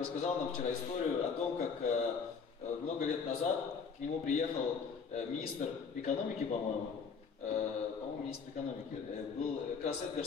рассказал нам вчера историю о том, как э, э, много лет назад к нему приехал э, министр экономики, по-моему, по-моему, министр экономики, был как раз Эдгар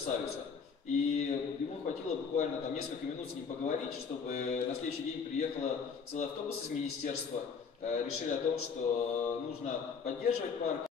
И ему хватило буквально там несколько минут с ним поговорить, чтобы на следующий день приехала целый автобус из министерства. Решили о том, что нужно поддерживать парк,